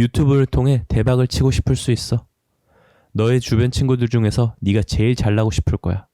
유튜브를 통해 대박을 치고 싶을 수 있어. 너의 주변 친구들 중에서 네가 제일 잘나고 싶을 거야.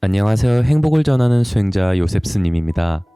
안녕하세요. 행복을 전하는 수행자 요셉스님입니다.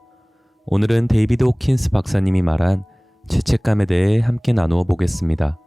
오늘은 데이비드 호킨스 박사님이 말한 죄책감에 대해 함께 나누어 보겠습니다.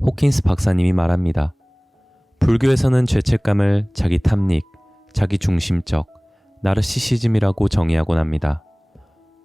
호킨스 박사님이 말합니다. 불교에서는 죄책감을 자기 탐닉, 자기 중심적, 나르시시즘이라고 정의하곤 합니다.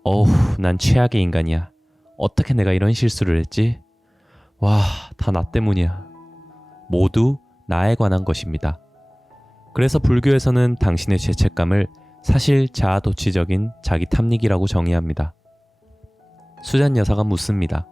어우, 난 최악의 인간이야. 어떻게 내가 이런 실수를 했지? 와, 다 나 때문이야. 모두 나에 관한 것입니다. 그래서 불교에서는 당신의 죄책감을 사실 자아도취적인 자기 탐닉이라고 정의합니다. 수잔 여사가 묻습니다.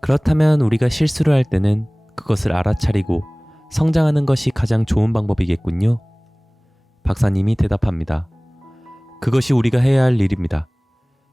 그렇다면 우리가 실수를 할 때는 그것을 알아차리고 성장하는 것이 가장 좋은 방법이겠군요. 박사님이 대답합니다. 그것이 우리가 해야 할 일입니다.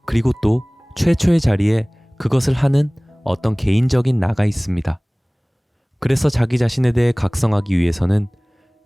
그리고 또 최초의 자리에 그것을 하는 어떤 개인적인 나가 있습니다. 그래서 자기 자신에 대해 각성하기 위해서는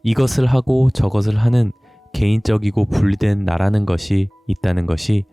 이것을 하고 저것을 하는 개인적이고 분리된 나라는 것이 있다는 것이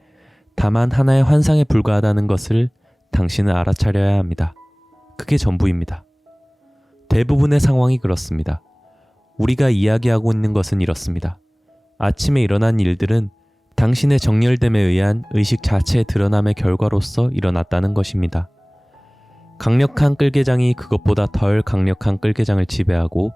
다만 하나의 환상에 불과하다는 것을 당신은 알아차려야 합니다. 그게 전부입니다. 대부분의 상황이 그렇습니다. 우리가 이야기하고 있는 것은 이렇습니다. 아침에 일어난 일들은 당신의 정열됨에 의한 의식 자체의 드러남의 결과로서 일어났다는 것입니다. 강력한 끌개장이 그것보다 덜 강력한 끌개장을 지배하고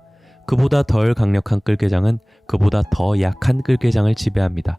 그보다 덜 강력한 끌개장은 그보다 더 약한 끌개장을 지배합니다.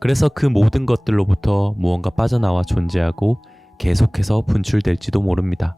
그래서 그 모든 것들로부터 무언가 빠져나와 존재하고 계속해서 분출될지도 모릅니다.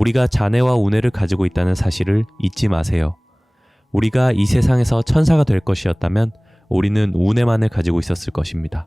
우리가 잔해와 운해를 가지고 있다는 사실을 잊지 마세요. 우리가 이 세상에서 천사가 될 것이었다면 우리는 운해만을 가지고 있었을 것입니다.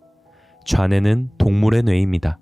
좌뇌는 동물의 뇌입니다.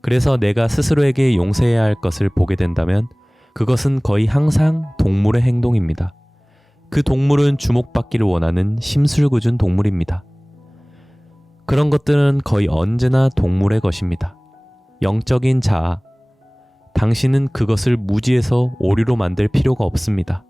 그래서 내가 스스로에게 용서해야 할 것을 보게 된다면 그것은 거의 항상 동물의 행동입니다. 그 동물은 주목받기를 원하는 심술궂은 동물입니다. 그런 것들은 거의 언제나 동물의 것입니다. 영적인 자아. 당신은 그것을 무지에서 오류로 만들 필요가 없습니다.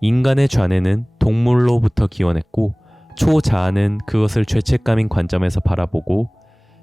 인간의 좌뇌는 동물로부터 기원했고 초자아는 그것을 죄책감인 관점에서 바라보고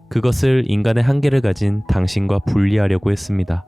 그것을 인간의 한계를 가진 당신과 분리하려고 했습니다.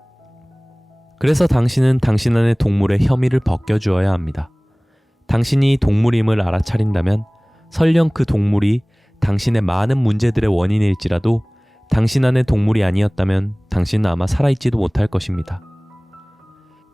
그래서 당신은 당신 안의 동물의 혐의를 벗겨주어야 합니다. 당신이 동물임을 알아차린다면 설령 그 동물이 당신의 많은 문제들의 원인일지라도 당신 안의 동물이 아니었다면 당신은 아마 살아있지도 못할 것입니다.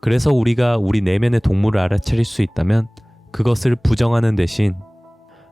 그래서 우리가 우리 내면의 동물을 알아차릴 수 있다면 그것을 부정하는 대신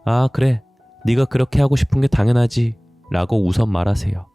아 그래 네가 그렇게 하고 싶은 게 당연하지 라고 우선 말하세요.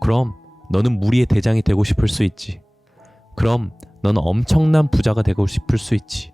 그럼 너는 무리의 대장이 되고 싶을 수 있지. 그럼 너는 엄청난 부자가 되고 싶을 수 있지.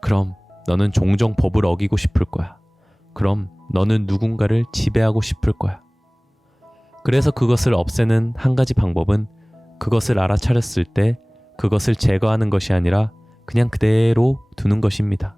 그럼 너는 종종 법을 어기고 싶을 거야. 그럼 너는 누군가를 지배하고 싶을 거야. 그래서 그것을 없애는 한 가지 방법은 그것을 알아차렸을 때 그것을 제거하는 것이 아니라 그냥 그대로 두는 것입니다.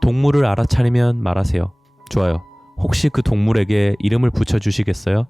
동물을 알아차리면 말하세요. 좋아요. 혹시 그 동물에게 이름을 붙여주시겠어요?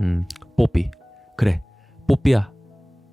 음, 뽀삐. 그래, 뽀삐야.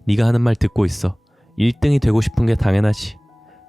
네가 하는 말 듣고 있어. 1등이 되고 싶은 게 당연하지.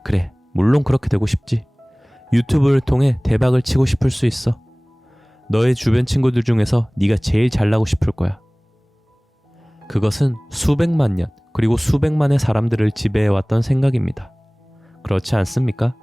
그래, 물론 그렇게 되고 싶지. 유튜브를 통해 대박을 치고 싶을 수 있어. 너의 주변 친구들 중에서 네가 제일 잘나고 싶을 거야. 그것은 수백만 년, 그리고 수백만의 사람들을 지배해왔던 생각입니다. 그렇지 않습니까?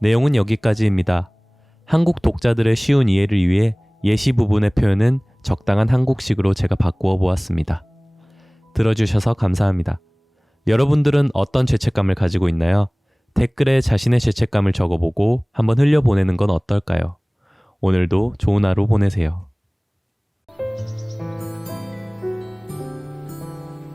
내용은 여기까지입니다. 한국 독자들의 쉬운 이해를 위해 예시 부분의 표현은 적당한 한국식으로 제가 바꾸어 보았습니다. 들어주셔서 감사합니다. 여러분들은 어떤 죄책감을 가지고 있나요? 댓글에 자신의 죄책감을 적어보고 한번 흘려보내는 건 어떨까요? 오늘도 좋은 하루 보내세요.